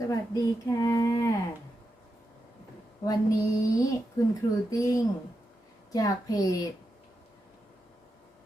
สวัสดีค่ะ วันนี้คุณครูติ้ง จากเพจ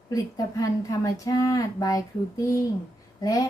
ผลิตภัณฑ์ธรรมชาติ by ครูติ้ง และ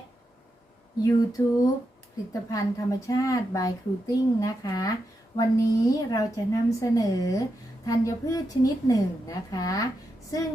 YouTube ผลิตภัณฑ์ธรรมชาติ by ครูติ้งนะคะ วันนี้เราจะนำเสนอธัญพืชชนิดหนึ่งนะคะ ซึ่ง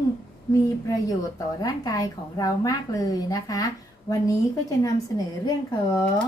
มีประโยชน์ต่อร่างกายของเรามากเลยนะคะ วันนี้ก็จะนำเสนอเรื่องของ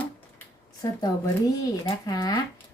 สตรอเบอรี่นะคะ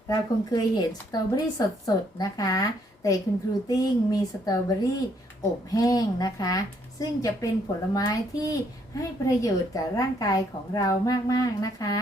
เราคงเคยเห็นสตรอเบอรี่สดๆนะคะ แต่คุณครูติ้งมีสตรอเบอรี่อบแห้งนะคะ ซึ่งจะเป็นผลไม้ที่ให้ประโยชน์กับร่างกายของเรามากๆนะคะ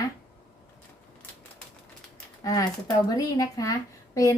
อ่าสตรอเบอรี่นะคะ เป็น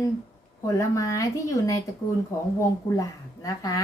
ผลไม้ที่อยู่ในตระกูลของวงกุหลาบนะคะ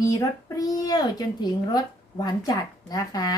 มีรสเปรี้ยวจนถึงรสหวานจัดนะคะ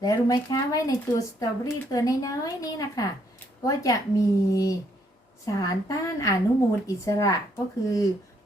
แล้วรู้ไหมคะว่าในตัวสตรอเบอรี่ตัวน้อยๆนี้นะคะ ก็จะมีสารต้านอนุมูลอิสระก็คือ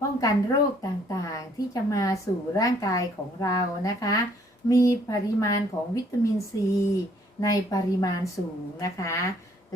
ป้องกันโรคต่างๆ ที่จะมาสู่ร่างกายของเรานะคะ มีปริมาณของวิตามินซีในปริมาณสูงนะคะ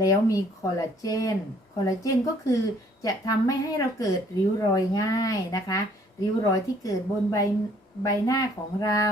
แล้วมีคอลลาเจน คอลลาเจนก็คือจะทำไม่ให้เราเกิดริ้วรอยง่ายนะคะ ริ้วรอยที่เกิดบนใบใบหน้าของเรา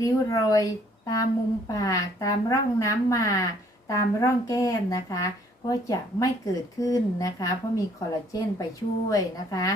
ริ้วรอยตามมุมปาก ตามร่องน้ำหมาก ตามร่องแก้มนะคะก็จะไม่เกิดขึ้นนะคะ เพราะมีคอลลาเจนไปช่วยนะคะ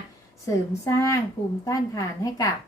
เสริมสร้างภูมิต้านทานให้กับ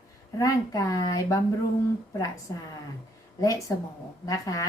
ร่างกายบำรุงประสาทและสมองนะคะ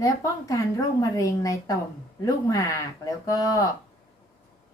และป้องกันโรคมะเร็งในต่อมลูกหมากแล้วก็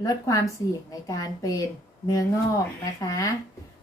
ลดความเสี่ยงในการเป็นเนื้องอกนะคะ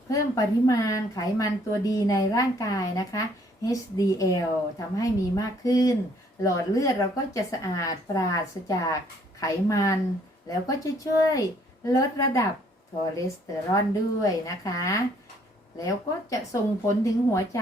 เพิ่มปริมาณไขมันตัวดีในร่างกายนะคะ HDL ทำให้มีมากขึ้น หลอดเลือดเราก็จะสะอาดปราศจากไขมัน แล้วก็จะช่วยลดระดับคอเลสเตอรอลด้วยนะคะ แล้วก็จะส่งผลถึงหัวใจ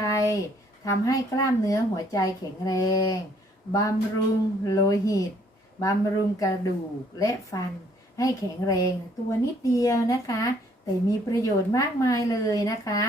ทำให้กล้ามเนื้อหัวใจแข็งแรงบำรุงโลหิตบำรุงกระดูกและฟันให้แข็งแรงตัวนิดเดียวนะคะ แต่มีประโยชน์มากมายเลยนะคะ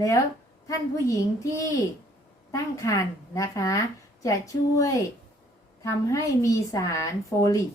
แล้วท่านผู้หญิงที่ ตั้งครรภ์นะคะ จะช่วยทำให้มีสารโฟลิก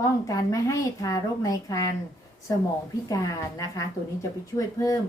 ป้องกันไม่ให้ทารกในครรภ์สมองพิการนะคะ ตัวนี้จะไปช่วยเพิ่ม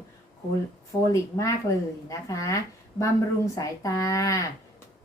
โฟลิกมากเลยนะคะบำรุงสายตา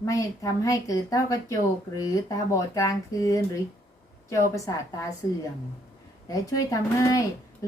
ไม่ทำให้เกิดต้อกระจก หรือตาบอดกลางคืนหรือจอประสาทตาเสื่อม และช่วยทำให้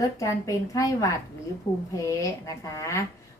ลดการเป็นไข้หวัดหรือภูมิแพ้นะคะ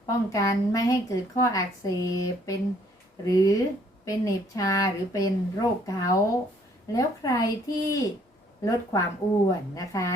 ป้องกันไม่ให้เกิดข้ออักเสบเป็น หรือเป็นเหน็บชาหรือเป็นโรคเกาต์แล้วใครที่ลดความอ้วนนะคะ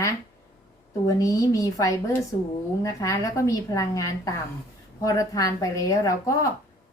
ตัวนี้มีไฟเบอร์สูงนะคะ แล้วก็มีพลังงานต่ำพอเราทานไปแล้วเราก็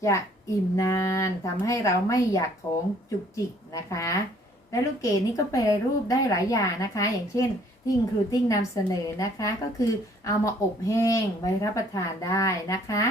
จะอิ่มนานทำให้เราไม่อยากท้องจุกจิกนะคะ และลูกเกดนี่ก็แปรรูปได้หลายอย่างนะคะ อย่างเช่นที่ครูติ้งนำเสนอนะคะ ก็คือเอามาอบแห้งไว้รับประทานได้นะคะ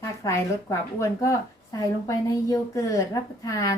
ถ้าใครลดความอ้วนก็ใส่ลงไปในโยเกิร์ตรับประทาน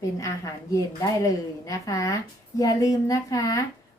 เป็นอาหารเย็นได้เลยนะคะ อย่าลืมนะคะ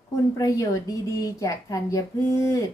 คุณประโยชน์ดีๆ จากธัญพืช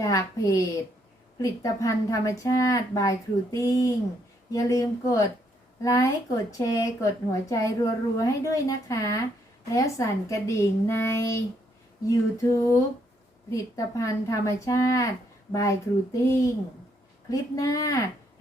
จากเพจ ผลิตภัณฑ์ธรรมชาติบายครูติ้งอย่าลืมกด ไลค์กดแชร์กดหัวใจรัวๆให้ด้วยนะคะ แล้วสั่นกระดิ่งใน YouTube ผลิตภัณฑ์ธรรมชาติ บายครูติ้ง คลิปหน้า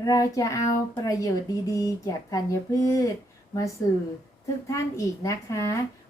เราจะเอาประโยชน์ดีๆ จากธัญพืช มาสู่ทุกท่านอีกนะคะ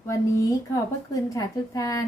วันนี้ขอบพระคุณค่ะทุกท่าน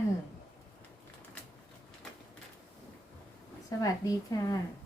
สวัสดีค่ะ